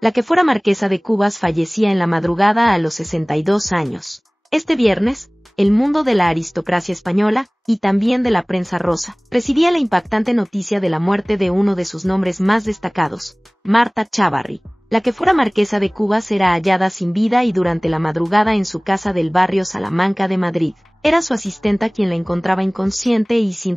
la que fuera marquesa de Cubas fallecía en la madrugada a los 62 años. Este viernes, el mundo de la aristocracia española, y también de la prensa rosa, recibía la impactante noticia de la muerte de uno de sus nombres más destacados, Marta Chavarri. La que fuera marquesa de Cubas era hallada sin vida y durante la madrugada en su casa del barrio Salamanca de Madrid. Era su asistenta quien la encontraba inconsciente y sin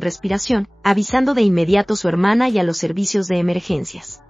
respiración, avisando de inmediato a su hermana y a los servicios de emergencias.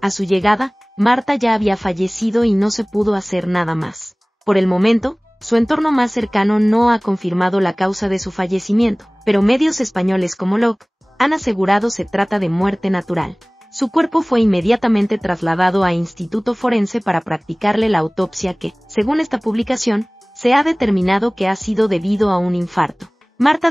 A su llegada, Marta ya había fallecido y no se pudo hacer nada más. Por el momento, su entorno más cercano no ha confirmado la causa de su fallecimiento, pero medios españoles como Locke han asegurado se trata de muerte natural. Su cuerpo fue inmediatamente trasladado a Instituto Forense para practicarle la autopsia que, según esta publicación, se ha determinado que ha sido debido a un infarto. Marta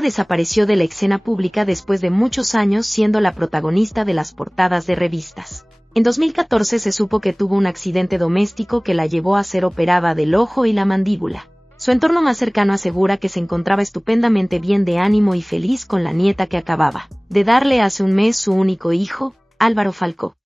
desapareció de la escena pública después de muchos años siendo la protagonista de las portadas de revistas. En 2014 se supo que tuvo un accidente doméstico que la llevó a ser operada del ojo y la mandíbula. Su entorno más cercano asegura que se encontraba estupendamente bien de ánimo y feliz con la nieta que acababa de darle hace un mes su único hijo, Álvaro Falcó.